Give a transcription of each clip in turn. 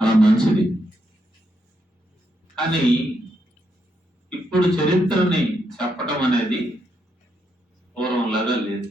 అలా మంచిది. కానీ ఇప్పుడు చరిత్రని చెప్పటం అనేది పూర్వంలాగా లేదు.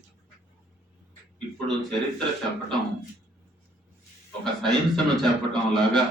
ఇప్పుడు చరిత్ర చెప్పటం ఒక సైన్స్ను చెప్పటం లాగా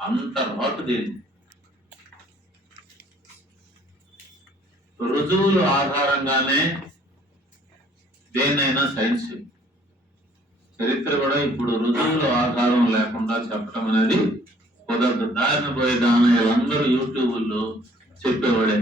అంత రాటు దేని? రుజువుల ఆధారంగానే దేన్నైనా సైన్స్ చరిత్ర కూడా ఇప్పుడు రుజువుల ఆధారం లేకుండా చెప్పడం అనేది కుదరదు. దారిన పోయే దానయ్యలందరూ యూట్యూబుల్లో చెప్పేవాడే.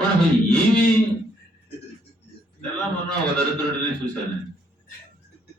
వాడు ఏమి తెల్ల మొన్న ఒక దరిద్రుడిని చూశాను నేను.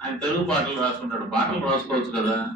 ఆయన తెలుగు పాటలు రాసుకుంటాడు. పాటలు రాసుకోవచ్చు కదా.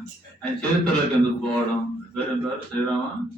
ఆయన చరిత్రలోకి ఎందుకు పోవడం? పేరు శ్రీరామ.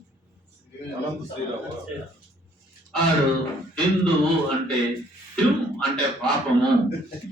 ఆడు హిందువు అంటే హిం అంటే పాపము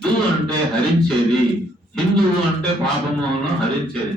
దు అంటే హరించేది హిందువు అంటే పాపము హరించేది.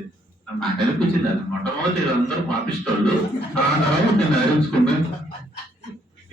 నాకు అనిపించింది అది. మొట్టమొదటి వీళ్ళందరూ పాపిస్తోళ్ళు ఆ తర్వాత నేను హరించుకుంటే.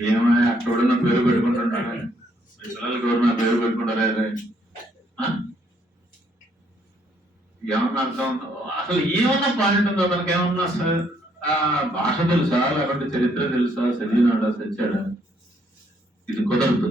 ఏమో అక్కడ నా పేరు పెట్టుకుంటున్నాడు. మీ పిల్లలకి ఎవరు నా పేరు పెట్టుకుంటారే ఆ? ఏమన్నా అర్థం ఉందో? అసలు ఏమన్నా పాయింట్ ఉందో? మనకి ఏమన్నా సార్ ఆ భాష తెలుసా? లేకుంటే చరిత్ర తెలుసా? చదివినాడా చచ్చాడా ఇది కుదరదు.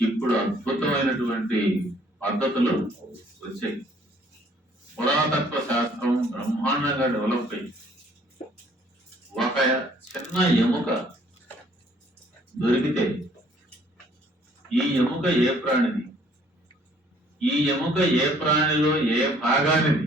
ఇప్పుడు అద్భుతమైనటువంటి పద్ధతులు వచ్చాయి. పురాతత్వ శాస్త్రం బ్రహ్మాండంగా డెవలప్ అయింది ఒక చిన్న ఎముక దొరికితే ఈ ఎముక ఏ ప్రాణిది? ఈ ఎముక ఏ ప్రాణిలో ఏ భాగానిది?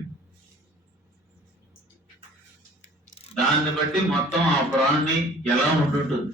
దాన్ని బట్టి మొత్తం ఆ ప్రాణి ఎలా ఉంటుంటుంది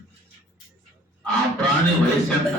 ఆ ప్రాణి వయసు ఎంత?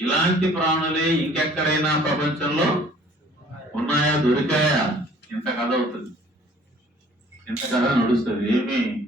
ఇలాంటి ప్రాణులే ఇంకెక్కడైనా ప్రపంచంలో ఉన్నాయా దొరికాయా? ఇంత కథ అవుతుంది. ఇంత కథ నడుస్తుంది. ఏమి?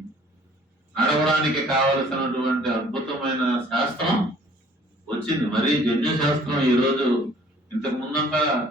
నడవడానికి కావలసినటువంటి అద్భుతమైన శాస్త్రం వచ్చింది. మరి జన్యు శాస్త్రం ఈ రోజు ఇంతకు ముందంతా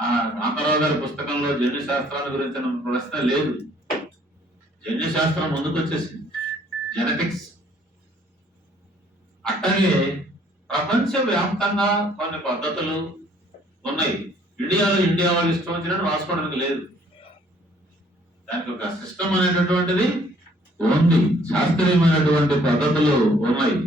ఆ కాంతారావు గారి పుస్తకంలో జన్యు శాస్త్రాన్ని గురించిన ప్రశ్న లేదు. జన్యు శాస్త్రం ముందుకు వచ్చేసింది జెనెటిక్స్ అట్లాగే ప్రపంచ వ్యాప్తంగా కొన్ని పద్ధతులు ఉన్నాయి. ఇండియాలో ఇండియా వాళ్ళు ఇష్టం వచ్చినట్టు రాసుకోవడానికి లేదు. దానికి ఒక సిస్టమ్ అనేటటువంటిది ఉంది. శాస్త్రీయమైనటువంటి పద్ధతులు ఉన్నాయి.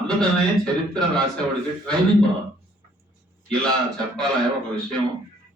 అందుకనే చరిత్ర రాసేవాడికి ట్రైనింగ్ ఇలా చెప్పాలా ఒక విషయం?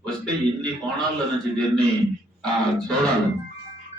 వస్తే ఇన్ని కోణాల్లో నుంచి దీన్ని చూడాలి.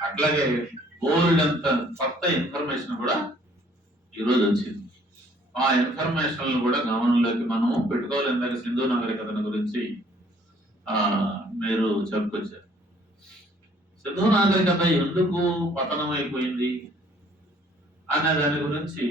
అట్లాగే బోల్డ్ అంత కొత్త ఇన్ఫర్మేషన్ కూడా ఈరోజు వచ్చింది. ఆ ఇన్ఫర్మేషన్ కూడా గమనంలోకి మనము పెట్టుకోవాలి. ఇందాక సింధు నాగరికతను గురించి ఆ మీరు చెప్పుకొచ్చారు. సింధు నాగరికత ఎందుకు పతనం అయిపోయింది అనే దాని గురించి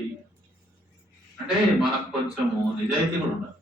అంటే మనకు కొంచెము నిజాయితీ కూడా ఉండాలి.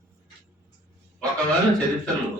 ఒకవేళ చరిత్రలో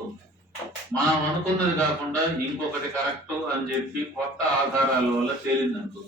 మనం అనుకున్నది కాకుండా ఇంకొకటి కరెక్ట్ అని చెప్పి కొత్త ఆధారాల వల్ల తేలిందనుకో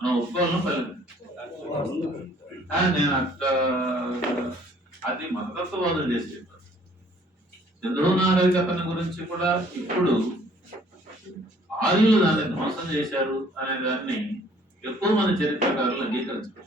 మనం ఒప్పుకోవాలని పల్లె నేను అట్ట అది మతతత్వవాదులు చేసి చెప్పారు సింధు నాగరికతను గురించి కూడా ఇప్పుడు ఆర్యులు దాన్ని ధ్వంసం చేశారు అనే దాన్ని ఎక్కువ మంది చరిత్రకారులు అంగీకరించారు.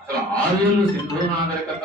అసలు ఆర్యులు సింధు నాగరికత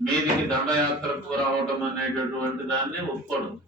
మీదికి దండయాత్రకు రావటం అనేటటువంటి దాన్ని ఒప్పుకోవడం.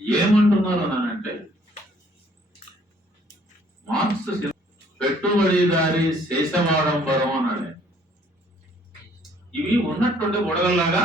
ఏమంటున్నారు అంటే మార్క్స్ పెట్టుబడిదారి శేషవాడంబరం అన్నాడు. ఇవి ఉన్నటువంటి బుడగల్లాగా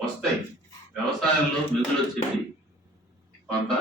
వస్తాయి. వ్యవసాయంలో మిగులు వచ్చింది కొంత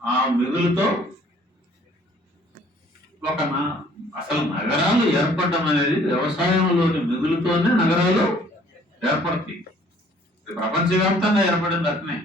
ఆ మిగులుతో ఒక అసలు నగరాలు ఏర్పడడం అనేది వ్యవసాయంలోని మిగులుతోనే నగరాలు ఏర్పడతాయి. ప్రపంచవ్యాప్తంగా ఏర్పడింది అట్నే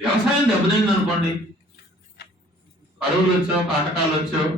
వ్యవసాయం దెబ్బతింది అనుకోండి కరువులు వచ్చావు కాటకాలు వచ్చావు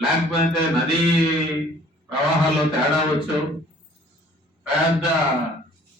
లేకపోతే నదీ ప్రవాహాల్లో తేడా వచ్చావు పెద్ద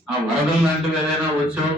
ఆ వరదలు లాంటివి ఏదైనా వచ్చావు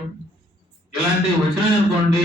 ఇలాంటివి వచ్చినాయి అనుకోండి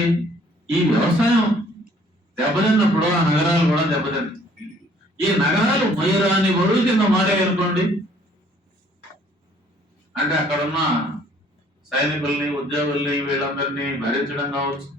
ఈ వ్యవసాయం దెబ్బతిన్నప్పుడు ఆ నగరాలు కూడా దెబ్బతింటాయి ఈ నగరాలు మొయ్యరాని బరువు కింద మారాయి అనుకోండి అంటే అక్కడున్న సైనికుల్ని ఉద్యోగుల్ని వీళ్ళందరినీ భరించడం కావచ్చు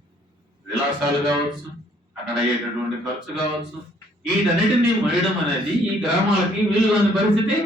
విలాసాలు కావచ్చు అక్కడ అయ్యేటటువంటి ఖర్చు కావచ్చు. వీటన్నిటిని మొయ్యడం అనేది ఈ గ్రామాలకి వీలు కాని పరిస్థితి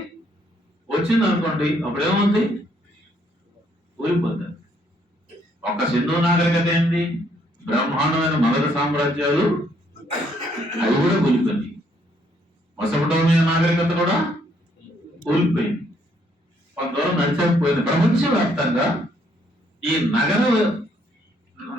వచ్చింది అనుకోండి అప్పుడేమవుతుంది? కూలిపోతుంది ఒక సింధు నాగరికత ఏంటి? బ్రహ్మాండమైన మగధ సామ్రాజ్యాలు అవి కూడా కూలిపోయింది మొసపటోమియా నాగరికత కూడా కూలిపోయింది. కొంత దూరం నడిచకపోయింది. ప్రపంచవ్యాప్తంగా ఈ నగర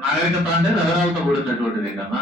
నాగరికత అంటే నగరాలతో కూడినటువంటిదే కదా.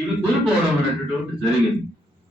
ఇవి కూలిపోవడం అనేటటువంటి జరిగింది.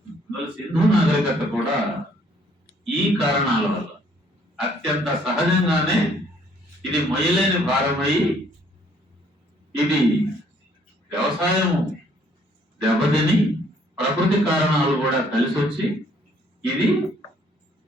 అందువల్ల సింధు నాగరికత కూడా ఈ కారణాల వల్ల అత్యంత సహజంగానే ఇది మొయ్యలేని భారమై ఇది వ్యవసాయం దెబ్బతిని ప్రకృతి కారణాలు కూడా కలిసి వచ్చి ఇది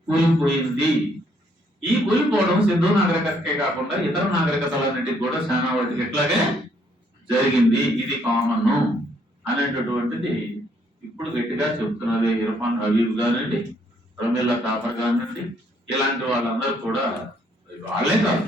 కూలిపోయింది. ఈ కూలిపోవడం సింధు నాగరికతకే కాకుండా ఇతర నాగరికతలన్నిటికి కూడా చాలా వాటికి ఇట్లాగే జరిగింది. ఇది కామన్. అనేటటువంటిది ఇప్పుడు గట్టిగా చెప్తున్నది ఇర్ఫాన్ హబీబ్ కానివ్వండి ప్రమీల తాపర్ కానివ్వండి ఇలాంటి వాళ్ళందరూ కూడా వాళ్ళే కాదు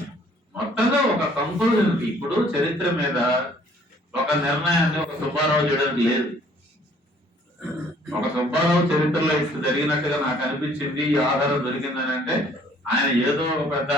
మొత్తంగా ఒక కంక్లూజన్ ఇప్పుడు చరిత్ర మీద ఒక నిర్ణయాన్ని ఒక సుబ్బారావు చేయడానికి లేదు. ఒక సుబ్బారావు చరిత్రలో ఇప్పుడు జరిగినట్టుగా నాకు అనిపించింది ఈ ఆధారం దొరికిందని అంటే ఆయన ఏదో ఒక పెద్ద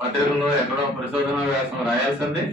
పత్రికలో ఎక్కడో పరిశోధన వ్యాసం రాయాల్సిందే.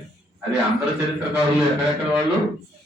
అది అందరి చరిత్రకారులు ఎక్కడెక్కడ వాళ్ళు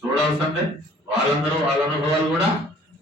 చూడాల్సిందే. వాళ్ళందరూ వాళ్ళ అనుభవాలు కూడా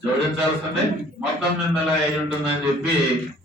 జోడించాల్సిందే. మొత్తం నిందలా అయి ఉంటుందని చెప్పి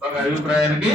ఒక అభిప్రాయానికి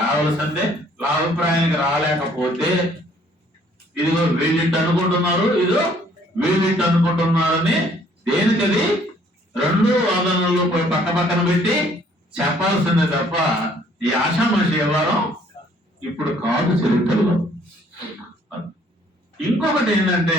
రావాల్సిందే. ఆ అభిప్రాయానికి రాలేకపోతే ఇదిగో వీళ్ళింటి అనుకుంటున్నారు ఇదో వీళ్ళింటి అనుకుంటున్నారని దేనికది? రెండు వాదనలు పోయి పక్క పక్కన పెట్టి చెప్పాల్సిందే తప్ప ఈ ఆషామాషి వ్యవహారం ఇప్పుడు కాదు చరిత్రలో. ఇంకొకటి ఏంటంటే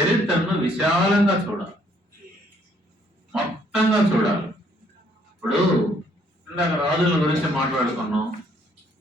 చరిత్రను విశాలంగా చూడాలి. మొత్తంగా చూడాలి. ఇప్పుడు ఇందాక రాజుల గురించి మాట్లాడుకున్నాం.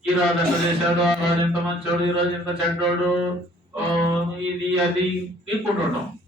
ఈ రాజు ఎంత చేశాడు? ఆ రాజు ఎంత మంచోడు? ఈ రాజు ఎంత చెడ్డోడు? ఇది అది తీసుకుంటుంటాం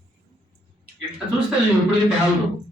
ఇట్లా చూస్తే ఇప్పటికి తేలదు.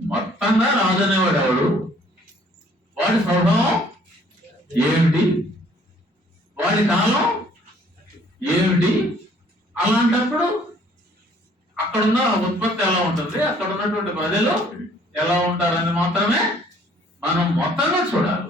మొత్తంగా రాజు అనేవాడు ఎవడు? వాడి స్వభావం ఏమిటి? వాడి కాలం ఏమిటి? అలాంటప్పుడు అక్కడున్న ఉత్పత్తి ఎలా ఉంటుంది? అక్కడ ఉన్నటువంటి ప్రజలు ఎలా ఉంటారని మాత్రమే మనం మొత్తంగా చూడాలి.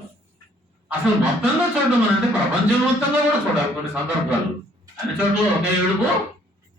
అసలు మొత్తంగా చూడడం అంటే ప్రపంచం మొత్తంగా కూడా చూడాలి కొన్ని సందర్భాలు. అన్ని చోట్ల ఒకే ఏడుపు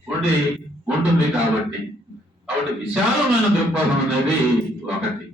ఉండి ఉంటుంది కాబట్టి. కాబట్టి విశాలమైన దృక్పథం అనేది ఒకటి.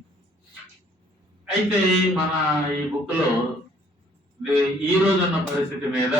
అయితే మన ఈ బుక్లో ఈ రోజున్న పరిస్థితి మీద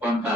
కొంత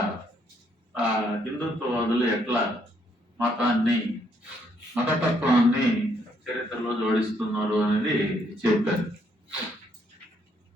హిందుత్వవాదులు ఎట్లా మతాన్ని మతతత్వాన్ని చరిత్రలో జోడిస్తున్నారు అనేది చెప్పారు.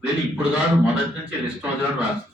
వీళ్ళు ఇప్పుడు కాదు మొదటి నుంచి లిస్ట్ వచ్చినట్టు రాస్తారు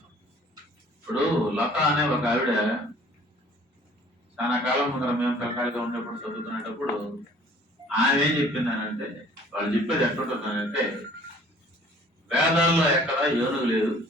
ఇప్పుడు లత అనే ఒక ఆవిడ చాలా కాలం ముందర మేము పిల్లకాయలుగా ఉండేప్పుడు చదువుతున్నప్పుడు ఆమె ఏం చెప్పిందనంటే వాళ్ళు చెప్పేది ఎట్లుంటుందనంటే వేదాల్లో ఎక్కడ ఏనుగు లేదు.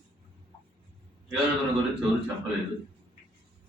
ఏనుగుని గురించి ఎవరు చెప్పలేదు.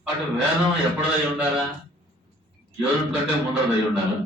అటు వేదం ఎప్పుడదై ఉండాలా? ఏనుగు కంటే ముందరదై ఉండాలా.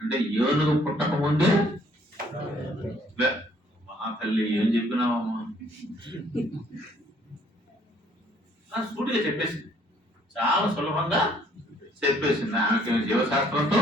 అంటే ఏనుగు పుట్టక ముందే మా తల్లి ఏం చెప్పినావమ్మా? సూటిగా చెప్పేసింది. చాలా సులభంగా చెప్పేసింది. ఆమెకి జీవశాస్త్రంతో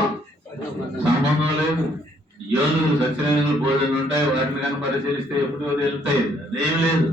సంబంధం లేదు. యోనులు సత్యనారాయణ భోజనం ఉంటాయి. వాటిని కానీ పరిశీలిస్తే ఎప్పుడు తెలుస్తాయి అదేం లేదు.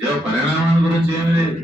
జీవ పరిణామం గురించి ఏమి లేదు.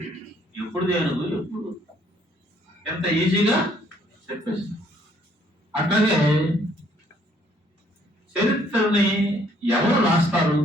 ఎప్పుడు ఏనుగు ఎప్పుడు ఎంత ఈజీగా చెప్పేసి. అట్లాగే చరిత్రని ఎవరు రాస్తారు?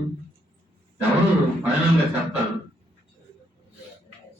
ఎవరు ఫైనల్గా చెప్తారు?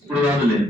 ఇప్పుడు కాదు లేదు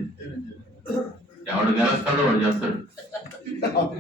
ఎవడు గెలుస్తాడో వాడు చెప్తాడు.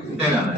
అంతే కదా.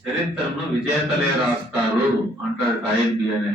చరిత్రను విజేతలే రాస్తారు అంటాడు టైంపి అనే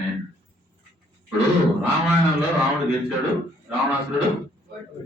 ఇప్పుడు రామాయణంలో రాముడు గెలిచాడు రావణాసురుడు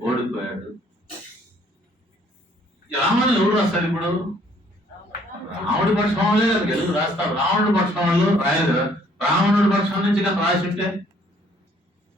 ఓడిపోయాడు. రామాయణం ఎవరు రాస్తారు ఇప్పుడు? రాముడి పక్షం వాళ్ళే కదా గెలుపు రాస్తారు. రావణుడి పక్షం వాళ్ళు రాయదు రావణుడి పక్షం నుంచి కదా రాసి ఉంటే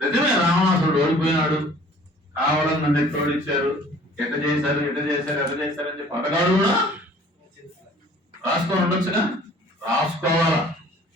నిజమే రావణాసురుడు ఓడిపోయినాడు. కావాలని నన్ను ఓడించారు ఎట్ట చేశారు ఎట్ట చేశారు ఎట్ట చేశారు అని చెప్పి పథకాలు కూడా? రాసుకొని ఉండొచ్చుగా? రాసుకోవాలా?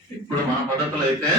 ఇప్పుడు మన పద్ధతులు అయితే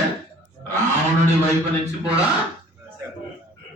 రావణుడి వైపు నుంచి కూడా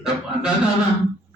కదా?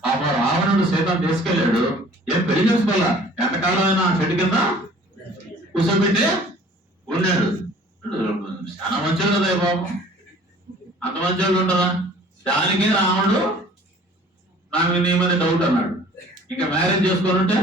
పాప రావణుడు సీతం తీసుకెళ్ళాడు. ఏం పెళ్ళి చేసుకోవాలా ఎంతకాలం అయినా చెట్టు కింద కూర్చోబెట్టి ఉన్నాడు చాలా మంచోడు కదా పాపం. బాబు అంత మంచోడు ఉండదా దానికే రాముడు నాకు నీ మీద డౌట్ అన్నాడు. ఇంకా మ్యారేజ్ చేసుకొని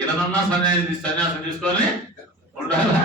ఇలానన్నా సన్యాసి సన్యాసం తీసుకొని ఉండాలా?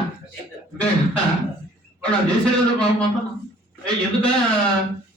అంతే కదా? చేసేది బాబు మొత్తం ఎందుక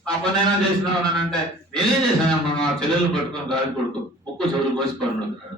ఆ పనైనా చేసినావు అని అంటే నేనేం చేశాను అమ్మ చెల్లెలు పట్టుకొని గాలి కొడుకు ముక్కు చెవులు కోసుకొని అన్నాడు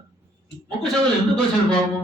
ముక్కు చెవులు ఎందుకు కోసాడు బాబు?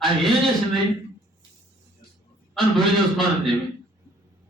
ఆయన ఏం చేసింది? అని పెళ్ళి చేసుకోవాలని చెప్పి.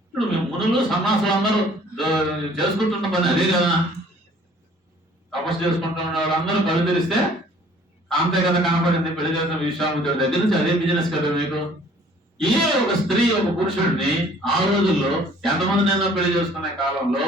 ఇప్పుడు మేము మునులు సన్నాసులు అందరూ చేసుకుంటున్న పని అదే కదా. తపస్సు చేసుకుంటున్న వాళ్ళందరూ కళ్ళు తెరిస్తే అంతే కదా కనపడింది పెళ్ళి చేసిన విశ్వామిత్రుడి దగ్గర నుంచి అదే బిజినెస్ కదా మీకు. ఏ ఒక స్త్రీ ఒక పురుషుడిని ఆ రోజుల్లో ఎంతమంది నేను పెళ్ళి చేసుకునే కాలంలో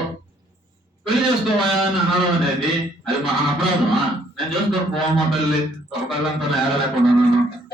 పెళ్ళి చేసుకోవాలా అని అనడం అనేది అది మహా అపరాధమా? నేను చేసుకోను పోవమ్మా పెళ్ళి ఒక పెళ్ళంతా ఏడలేకుండా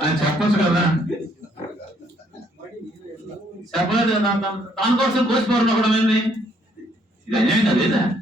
అని చెప్పొచ్చు కదా? చెప్పలేదు కదా దాని- దానికోసం కోసిపోవడం ఒకడం ఏంది? ఇది అన్యాయం కదా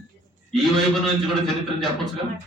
ఈ వైపు నుంచి కూడా చరిత్రను చెప్పొచ్చు కదా?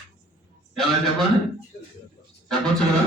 ఏమైనా చెప్పాలి? చెప్పొచ్చు కదా?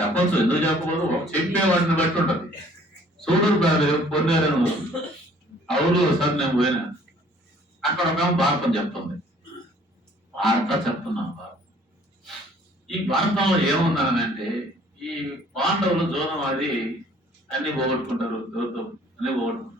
చెప్పొచ్చు. ఎందుకు చెప్పకూడదు? చెప్పేవాడిని బట్టి ఉంటది. సూడూరు కాదు పొందారని అవును సార్ నేను పోయినా. అక్కడ ఒక భారతం చెప్తుంది. భారత చెప్తున్నాం భారతం. ఈ భారతంలో ఏముందనంటే ఈ పాండవులు జోనం అది అన్ని పోగొట్టుకుంటారు ఎవరితో అన్ని పోగొట్టుకుంటారు.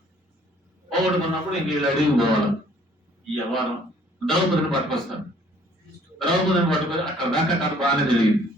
పోగొట్టుకున్నప్పుడు ఇంక వీళ్ళు అడిగి పోవాలి. ఈ వ్యవహారం. ద్రౌపదిని పట్టుకొస్తాను ద్రౌపదిని పట్టుకొని అక్కడ దాకా కథ బాగానే జరిగింది.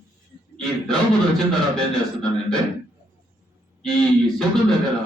ఈ ద్రౌపది వచ్చిన తర్వాత ఏం చేస్తుందంటే ఈ శకుని దగ్గర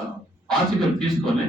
పాచికలు తీసుకొని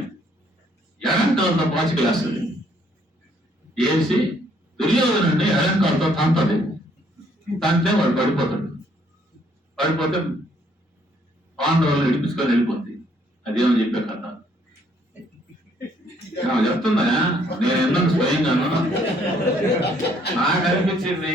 ఎడంకాలతో పాచికలు వేస్తుంది. వేసి దుర్యోధనుడిని ఎడంకాలతో తంతది. తంటే వాడు పడిపోతాడు. పడిపోతే పాండవులు నడిపించుకొని వెళ్ళిపోతుంది అదేమని చెప్పే కథ. నాకు చెప్తుందా నేను ఎందుకు స్వయంగాను. నాకు అనిపించింది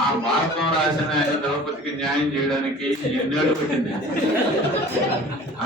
ఆ భారతం రాసిన ద్రౌపదికి న్యాయం చేయడానికి ఎన్నేళ్ళు పట్టింది?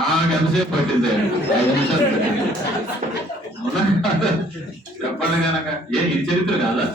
ఆ ఎంతసేపు పట్టింది? ఐదు నిమిషాలు పట్టింది. అవునా చెప్పండి కనుక ఏ ఇది చరిత్ర కాదా?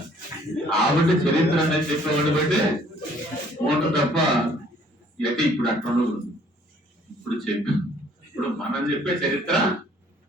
ఆవిడ చరిత్ర అనేది చెప్పేవాడు బట్టి ఓటు తప్ప ఎట్టి ఇప్పుడు అట్లా ఇప్పుడు చెప్పి ఇప్పుడు మనం చెప్పే చరిత్ర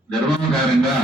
ధర్మకారంగా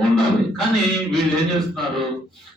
ఉండాలి. కానీ వీళ్ళు ఏం చేస్తున్నారు?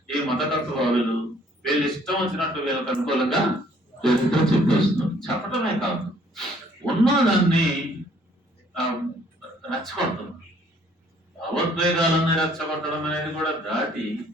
ఈ మతతత్వవాదులు వీళ్ళు ఇష్టం వచ్చినట్టు వీళ్ళకి అనుకూలంగా చరిత్ర చెప్పేస్తున్నారు. చెప్పటమే కాదు. ఉన్నదాన్ని ఆ, రెచ్చగొడుతున్నారు. భావోద్వేగాలన్నీ రెచ్చగొట్టడం అనేది కూడా దాటి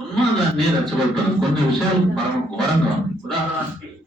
ఉన్నదాన్ని రెచ్చగొట్టడం కొన్ని విషయాలు పరమ ఘోరంగా ఉంది. ఉదాహరణకి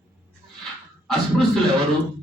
అస్పృశ్యులు ఎవరు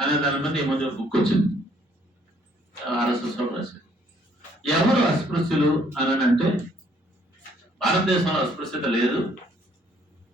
అనే దాని మీద ఈ మధ్య బుక్ వచ్చింది. ఆర్ఎస్ఎస్లో రాశారు. ఎవరు అస్పృశ్యులు అని అంటే భారతదేశంలో అస్పృశ్యత లేదు.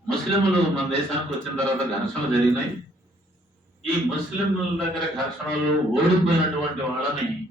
ముస్లింలు మన దేశానికి వచ్చిన తర్వాత ఘర్షణలు జరిగినాయి. ఈ ముస్లింల దగ్గర ఘర్షణలు ఓడిపోయినటువంటి వాళ్ళని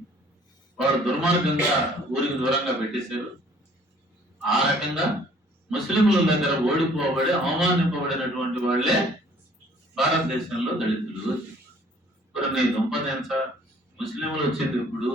వారు దుర్మార్గంగా ఊరికి దూరంగా పెట్టేశారు. ఆ రకంగా ముస్లింల దగ్గర ఓడిపోబడి అవమానింపబడినటువంటి వాళ్ళే భారతదేశంలో దళితులు ఇప్పుడు నీ దుంపదెంత ముస్లింలు వచ్చింది ఇప్పుడు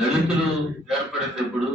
దళితులు ఏర్పడింది ఇప్పుడు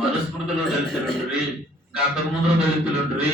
మనుస్మృతిలో దళితులు ఉంటుంది అంతకు ముందు దళితులు ఉంటుంది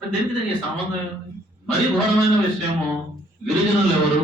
దీనికి సంబంధం ఏముంది? మరి ఘోరమైన విషయము గిరిజనులు ఎవరు?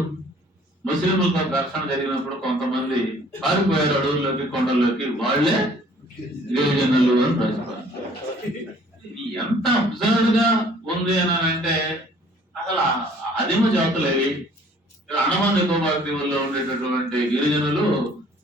ముస్లింలతో ఘర్షణ జరిగినప్పుడు కొంతమంది పారిపోయారు అడవుల్లోకి కొండల్లోకి. వాళ్ళే గిరిజనులు అని ఇది ఎంత అబ్జర్వ్గా ఉంది అని అంటే అసలు ఆదిమ జాతులు అవి అండమాన్ నికోబార్ దీవుల్లో ఉండేటటువంటి గిరిజనులు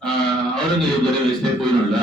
ఆ, ఔరంగజేబు గారి వేస్తే పోయినోళ్ళ?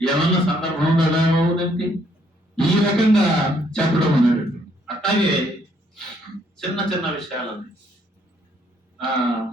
ఏమన్నా సందర్భం ఉందా ఈ రకంగా చెప్పడం అన్నాడు అట్లాగే చిన్న చిన్న విషయాలని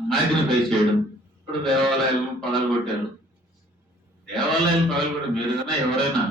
మ్యాగ్నిఫై చేయడం. ఇప్పుడు దేవాలయాలను పగలగొట్టారు దేవాలయాలు పగలగొట్టి మీరు కన్నా ఎవరైనా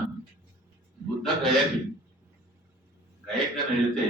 బుద్ధ గయకి గయకి అని వెళితే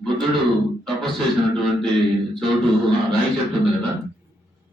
బుద్ధుడు తపస్సు చేసినటువంటి చోటు ఆ రాగి చెట్టు ఉంది కదా.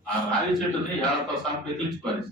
ఆ రాగి చెట్టుని ఏళ్ళతో సహా పెకిలించి పారేసి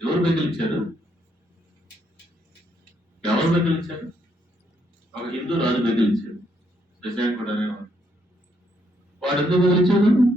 ఎవరు పెకిలించారు ఎవరు పెకిలించారు ఒక హిందూ రాజు పెకిలించాడు శశాంకుడు అనేవాడు వాడు ఎందుకు బెదిరించాడు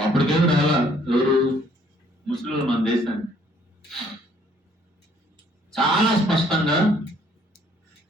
అప్పటికేం రాలా. ఎవరు? ముస్లింలు మన దేశానికి. చాలా స్పష్టంగా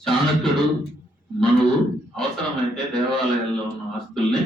చాణక్యుడు మనువు అవసరమైతే దేవాలయాల్లో ఉన్న ఆస్తుల్ని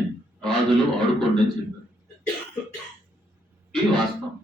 రాజులు వాడుకోండి అని చెప్పారు. ఇది వాస్తవం.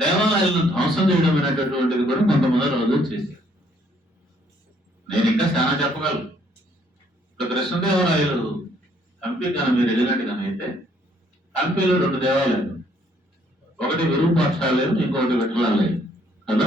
దేవాలయాలను ధ్వంసం చేయడం అనేటటువంటిది కూడా కొంతమంది రాజులు చేశారు. నేను ఇంకా చాలా చెప్పగలను. ఇప్పుడు కృష్ణదేవరాయలు హంపి కానీ మీరు వెళ్ళినట్టు కనైతే హంపీలో రెండు దేవాలయాలు ఒకటి విరూపాక్షాలయం ఇంకొకటి విఠలాలయం. కదా?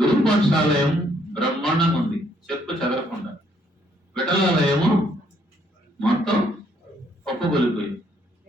విరూపాక్షాలయం బ్రహ్మాండంగా ఉంది. చెప్పు చదవకుండా. విఠలాలయము మొత్తం ఒప్పుకొలిపోయింది.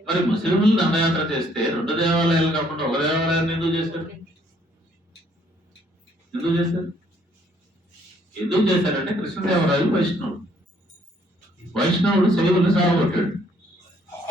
మరి ముస్లింలు దండయాత్ర చేస్తే రెండు దేవాలయాలు కాకుండా ఒక దేవాలయాన్ని ఎందుకు చేశారు? ఎందుకు చేశారు? ఎందుకు చేశారంటే కృష్ణదేవరాయలు వైష్ణవుడు వైష్ణవుడు శైవులు సాగొట్టాడు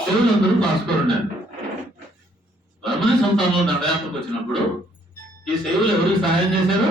శైవులందరూ కాసుకోరున్నారు రమణ సంతానంలో దండయాత్రకు వచ్చినప్పుడు ఈ శైవులు ఎవరికి సహాయం చేశారు?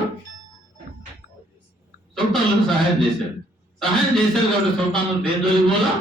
సుల్తాన్లకు సహాయం చేశారు. సహాయం చేశారు కాబట్టి సుల్తాన్లు దేని జోలికి పోలా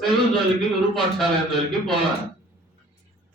శైవుల జోలికి విరూపాక్షాలయం జోలికి పోలా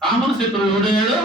కామన్ శత్రువు ఎవడయ్యాడు?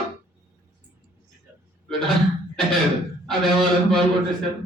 ఆ దేవాలయం పాల్గొట్టేశారు.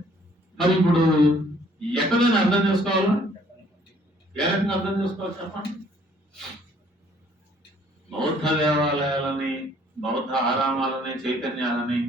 మరి ఇప్పుడు ఎక్కడైనా అర్థం చేసుకోవాలా? ఏ రకంగా అర్థం చేసుకోవాలి చెప్పండి? బౌద్ధ దేవాలయాలని బౌద్ధ ఆరామాలని చైతన్యాలని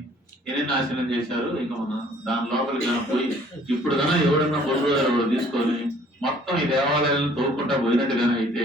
ఎన్ని నాశనం చేశారు? ఇంకా మనం దాని లోపలికి కనుక పోయి ఇప్పుడు కన్నా ఎవడన్నా బొల్లు తీసుకొని మొత్తం ఈ దేవాలయాలను తోడుకుంటా పోయినట్టుగానే అయితే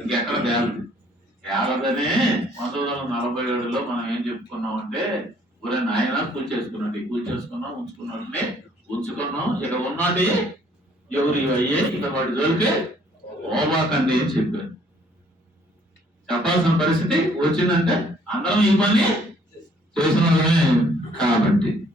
ఇంకెక్కడ తేలదు? తేలదనే పంతొమ్మిది వందల నలభై ఏడులో మనం ఏం చెప్పుకున్నాం అంటే ఊరే నాయన పూజ చేసుకున్నాడు పూజ చేసుకున్నాం ఉంచుకున్నాడు ఉంచుకున్నాం ఇక ఉన్నాడు ఎవరు అయ్యే? ఇక వాటి జోలికి ఓబాకండి అని చెప్పారు చెప్పాల్సిన పరిస్థితి వచ్చిందంటే అందరం ఈ పని చేసిన కాబట్టి.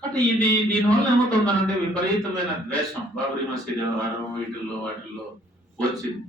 కాబట్టి ఇది దీనివల్ల ఏమవుతుందనంటే విపరీతమైన ద్వేషం. బాబరీ మసీద్ వ్యవహారం వీటిల్లో వాటిల్లో వచ్చింది.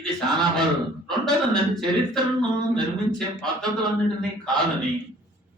ఇది చాలా బాధ. రెండోది చరిత్రను నిర్మించే పద్ధతులన్నింటినీ కాదని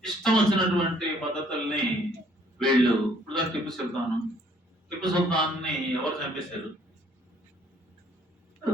ఇష్టం వచ్చినటువంటి పద్ధతుల్ని వీళ్ళు ఇప్పుడు దాకా టిప్పు సుల్తాన్? టిప్పు సుల్తాన్ని ఎవరు చంపేశారు?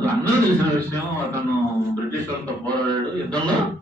అందరూ తెలిసిన విషయం. అతను బ్రిటిష్ వాళ్ళతో పోరాడాడు. యుద్ధంలో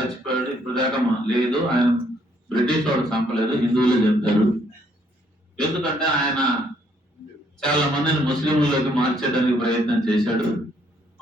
చచ్చిపోయాడు. ఇప్పుడు దాకా లేదు. ఆయన బ్రిటిష్ వాళ్ళు చంపలేదు. హిందువులే చంపారు. ఎందుకంటే ఆయన చాలా మందిని ముస్లింలకి మార్చేయడానికి ప్రయత్నం చేశాడు.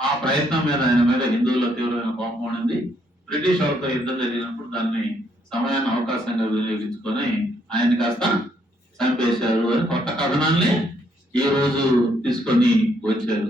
ఆ ప్రయత్నం మీద ఆయన మీద హిందువుల తీవ్రమైన కోపం ఉండింది. బ్రిటిష్ వాళ్ళతో యుద్ధం జరిగినప్పుడు దాన్ని సమయాన్ని అవకాశంగా వినియోగించుకొని ఆయన కాస్త చంపేశారు అని కొత్త కథనాన్ని ఈ రోజు తీసుకొని వచ్చారు.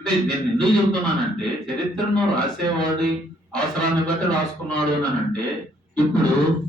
అంటే నేను ఎందుకు చెబుతున్నానంటే చరిత్రను రాసేవాడి అవసరాన్ని బట్టి రాసుకున్నాడు అని అంటే ఇప్పుడు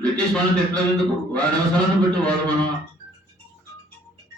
బ్రిటిష్ వాళ్ళని ఎట్లా ఎందుకు? వాడి అవసరాన్ని బట్టి వాడు మన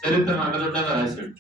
చరిత్రను అడ్డదిడ్డంగా రాశాడు.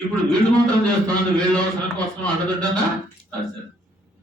ఇప్పుడు వీళ్ళు మాత్రం చేస్తున్నది వీళ్ళ అవసరం కోసం అడ్డదిడ్డంగా రాశాడు.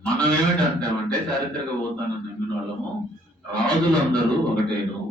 మనం ఏమిటి అంటామంటే చారిత్రక పోతానని నమ్మిన వాళ్ళము రాజులందరూ ఒకటేను.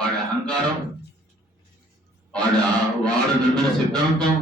వాడి అహంకారం వాడి వాడు నమ్మిన సిద్ధాంతం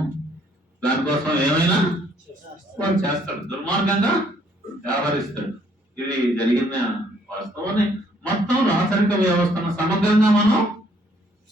దానికోసం ఏమైనా వాడు చేస్తాడు. దుర్మార్గంగా వ్యవహరిస్తాడు. ఇది జరిగిన వాస్తవాన్ని. మొత్తం రాచరిక వ్యవస్థను సమగ్రంగా మనం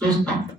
చూస్తాం.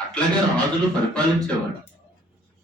అట్లాగే రాజులు పరిపాలించేవాడు.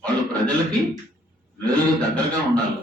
వాళ్ళు ప్రజలకి వేరుగా దగ్గరగా ఉండాలి.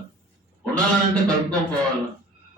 ఉండాలనంటే కలుపుకొని పోవాలి.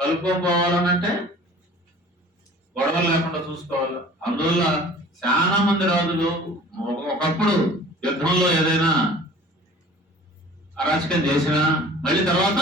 కలుపుకొని పోవాలనంటే గొడవలు లేకుండా చూసుకోవాలి. అందువల్ల చాలా మంది రాజులు ఒకప్పుడు యుద్ధంలో ఏదైనా అరాచకం చేసినా మళ్ళీ తర్వాత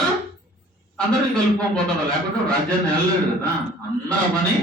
అందరినీ కలుపుకొని పోతారు. లేకపోతే రాజ్యాన్ని వెళ్ళలేడు కదా. అందరూ పని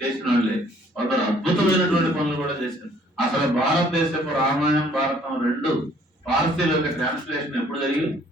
చేసిన వాళ్ళే. కొందరు అద్భుతమైనటువంటి పనులు కూడా చేశారు. అసలు భారతదేశపు రామాయణం భారతం రెండు పార్సీలోకి ట్రాన్స్లేషన్ ఎప్పుడు జరిగింది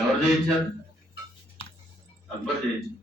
ఎవరు చేయించారు అక్బర్ చేయించారు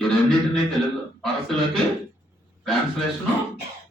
ఈ రెండింటినీ తెలుగు పార్సీలోకి ట్రాన్స్లేషన్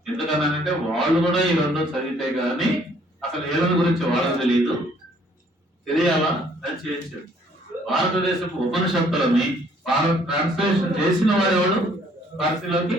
ఎందుకనంటే వాళ్ళు కూడా ఈ రెండు చదివితే గాని అసలు ఏళ్ళ గురించి వాళ్ళకి తెలియదు తెలియాలా? అని చేయించాడు భారతదేశపు ఉపనిషత్తులని భారత ట్రాన్స్లేషన్ చేసిన వాడు ఎవడు పార్సీలోకి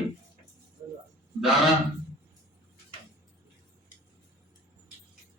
దారా.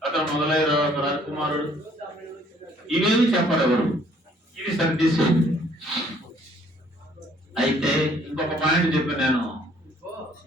అతను మొదలై రాజకుమారుడు. ఇవేమి చెప్పరు ఎవరు? ఇవి సర్దీసేది అయితే ఇంకొక పాయింట్ చెప్పి నేను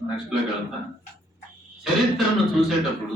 నెక్స్ట్లోకి వెళ్తాను చరిత్రను చూసేటప్పుడు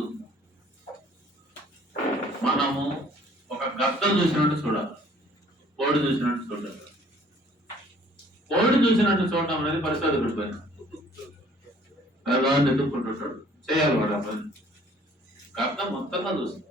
మనము ఒక గద్ద చూసినట్టు చూడాలి. కోడి చూసినట్టు చూడాలి. కోడి చూసినట్టు చూడటం అనేది పరిశోధకుడి పని. పేదవాడిని ఎదుర్కొంటుంటాడు చేయాలి వాడు ఆ పని. గద్ద మొత్తంగా చూస్తాం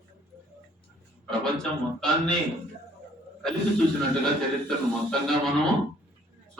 ప్రపంచం మొత్తాన్ని కలిసి చూసినట్టుగా చరిత్రను మొత్తంగా మనం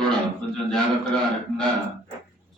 చూడాలి కొంచెం జాగ్రత్తగా రకంగా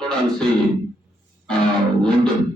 చూడాల్సి ఉంటుంది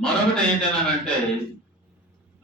మరొకటి ఏంటంటే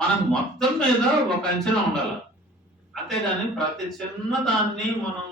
మనకు మొత్తం మీద ఒక అంచనా ఉండాలి. అంతేగాని ప్రతి చిన్న దాన్ని మనం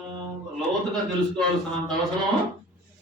లోతుగా తెలుసుకోవాల్సినంత అవసరం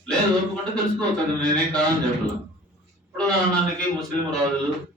లేదు. ఒప్పుకుంటే తెలుసుకోవచ్చు. అది నేనేం కాదని చెప్పలేదు ఇప్పుడు ఉదాహరణకి ముస్లిం రాజులు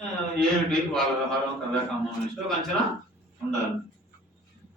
ఏమిటి? వాళ్ళ వ్యవహారం కథాకామం విషయం ఒక అంచనా ఉండాలి.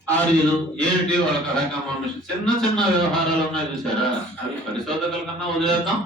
ఆర్యులు ఏమిటి? వాళ్ళ కథాకామం విషయం చిన్న చిన్న వ్యవహారాలు ఉన్నాయి చూసారా? అవి పరిశోధకుల కన్నా వదిలేద్దాం.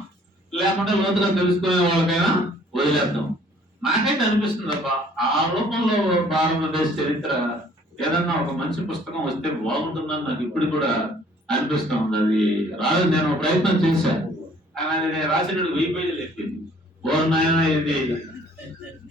లేకుంటే లోతుగా తెలుసుకునే వాళ్ళకైనా వదిలేద్దాం. నాకైతే అనిపిస్తుంది తప్ప ఆ రూపంలో భారతదేశ చరిత్ర ఏదన్నా ఒక మంచి పుస్తకం వస్తే బాగుంటుందని నాకు ఇప్పుడు కూడా అనిపిస్తా ఉంది. అది రాదు నేను ఒక ప్రయత్నం చేశాను ఆయన అది నేను రాసినట్టు వెయ్యి పేజీలు ఎక్కింది. ఓ నాయన ఇది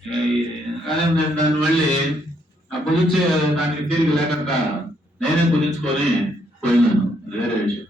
కానీ నేను దాన్ని మళ్ళీ ఆ కుదించే దానికి తిరిగి లేక నేనే కుదించుకొని పోయినాను. వేరే విషయం.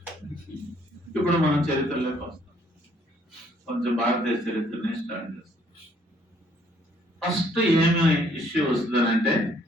ఇప్పుడు మనం చరిత్రలోకి వస్తాం. కొంచెం భారతదేశ చరిత్రనే స్టార్ట్ చేస్తాం. ఫస్ట్ ఏమి ఇష్యూ వస్తుందంటే